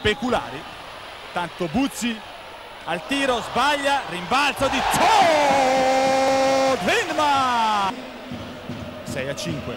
speculari. Tanto Buzzi al tiro, sbaglia, rimbalzo di Todd Lindman. 6 a 5.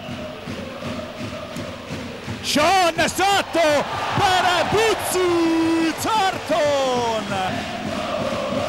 Sean sotto per Buzzi Thornton.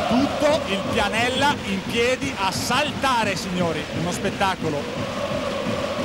Tutto il pianella in piedi a saltare, signori. Uno spettacolo.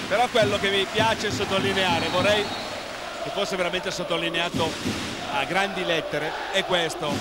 Però quello che mi piace sottolineare, vorrei che fosse veramente sottolineato a grandi lettere, è questo.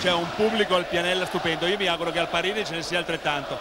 C'è un pubblico al pianella stupendo. Io mi auguro che al Parini ce ne sia altrettanto.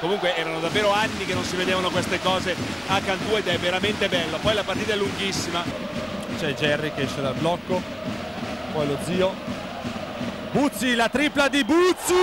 Comunque erano davvero anni che non si vedevano queste cose a Cantù ed è veramente bello. Poi la partita è lunghissima. C'è Jerry che esce dal blocco, poi lo zio. Buzzi, la tripla di Buzzi!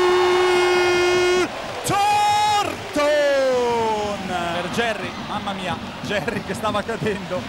Thornton! Per Jerry, mamma mia, Jerry che stava cadendo.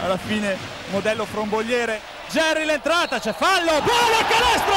Alla fine modello frombogliere. Jerry l'entrata, c'è fallo, buono canestro!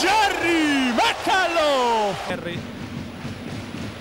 Jerry McCallow! Jerry.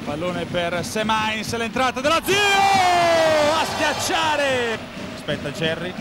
Pallone per Semains, l'entrata della zio! A schiacciare! Aspetta Jerry,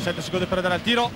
7 secondi per dare il tiro.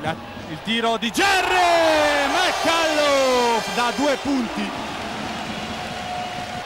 La- il tiro di Jerry! McCallow da due punti.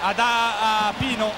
Ad a, a Pino,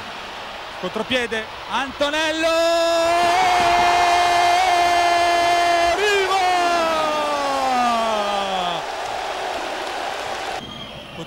contropiede, Antonello!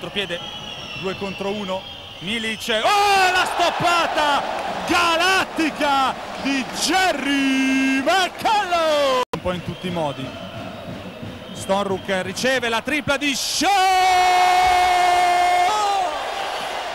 Contropiede, 2 contro 1, Milic, oh la stoppata galattica di Jerry McCallum! Un po' in tutti i modi. Stonruk riceve la tripla di Shaw!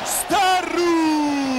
Starruk!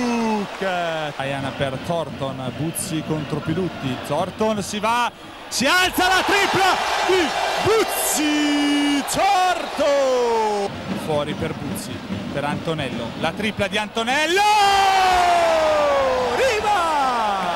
Diana per Thornton, Buzzi contro Pilutti, Thornton si va, si alza la tripla di Buzzi! Fuori per Buzzi, per Antonello, la tripla di Antonello! Riva!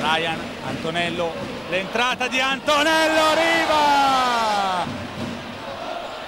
Ryan, Antonello, l'entrata di Antonello, Riva!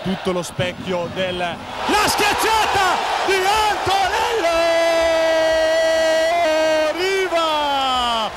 Tutto lo specchio del... La schiacciata di Antonello! Riva!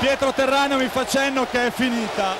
Pietro Terraneo mi fa cenno che è finita.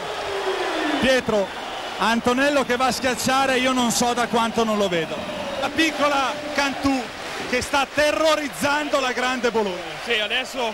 Pietro, Antonello che va a schiacciare, io non so da quanto non lo vedo. La piccola Cantù che sta terrorizzando la grande Bologna. Sì, adesso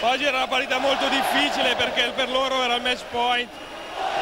oggi era una partita molto difficile perché per loro era il match point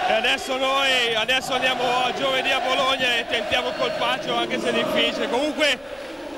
e adesso noi adesso andiamo a giovedì a Bologna e tentiamo il colpaccio anche se è difficile. Comunque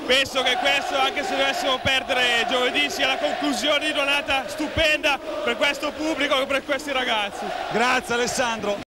penso che questo, anche se dovessimo perdere giovedì, sia la conclusione di un'annata stupenda per questo pubblico e per questi ragazzi. Grazie Alessandro.